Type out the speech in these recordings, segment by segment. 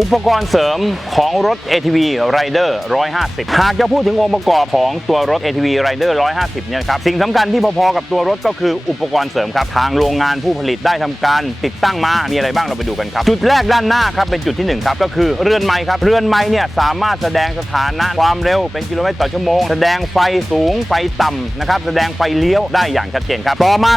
อุปกรณ์เสริมของรถ ATV Rider 150 หากจะพูดถึงองค์ประกอบของตัวรถ ATV Rider 150 เนี่ยครับ สิ่งสำคัญที่พอๆกับตัวรถก็คืออุปกรณ์เสริมครับ ทางโรงงานผู้ผลิตได้ทำการติดตั้งมา มีอะไรบ้างเราไปดูกันครับ จุดแรกด้านหน้าครับ เป็นจุดที่หนึ่งครับ ก็คือเรือนไม้ครับ เรือนไม้เนี่ยสามารถแสดงสถานะความเร็วเป็นกิโลเมตรต่อชั่วโมง แสดงไฟสูงไฟต่ำนะครับ แสดงไฟเลี้ยวได้อย่างชัดเจนครับ ต่อมา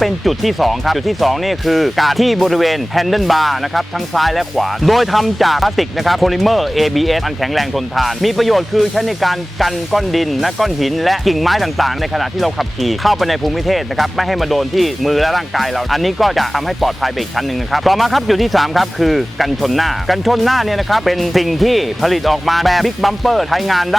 เป็นจุดที่สองครับ จุดที่สองนี่คือกาดที่บริเวณแฮนเดิลบาร์นะครับ ทั้งซ้ายและขวา โดยทำจากพลาสติกนะครับโพลิเมอร์ ABS อันแข็งแรงทนทาน มีประโยชน์คือใช้ในการกันก้อนดินและก้อนหิน และกิ่งไม้ต่างๆ ในขณะที่เราขับขี่เข้าไปในภูมิเทศนะครับไม่ให้มาโดนที่มือและร่างกายเรา อันนี้ก็จะทำให้ปลอดภัยไปอีกชั้นหนึ่งนะครับต่อมาครับจุดที่3ครับคือกันชนหน้า กันชนหน้าเนี่ยนะครับเป็นสิ่งที่ผลิตออกมาแบบบิ๊กบัมเปอร์ใช้งานไ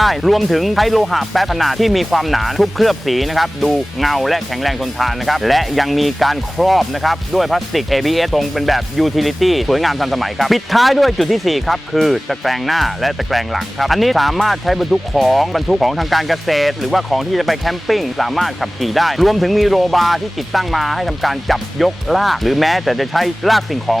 ด้ รวมถึงใช้โลหะแป๊บขนาดที่มีความหนาทุบเคลือบสีนะครับดูเงาและแข็งแรงทนทานนะครับและยังมีการครอบนะครับด้วยพลาสติก ABS ตรงเป็นแบบ utility สวยงามทันสมัยครับปิดท้ายด้วยจุดที่4ครับคือตะแกรงหน้าและตะแกรงหลังครับ อันนี้สามารถใช้บรรทุกของบรรทุกของทางการเกษตร หรือว่าของที่จะไปแคมปิ้งสามารถขับขี่ได้ รวมถึงมีโรบาร์ที่ติดตั้งมาให้ทำการจับยกลาก หรือแม้แต่จะใช้ลากสิ่งของ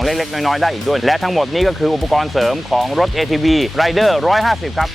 เล็กๆ น้อยๆได้อีกด้วย และทั้งหมดนี้ก็คืออุปกรณ์เสริมของรถ ATV Rider 150 ครับ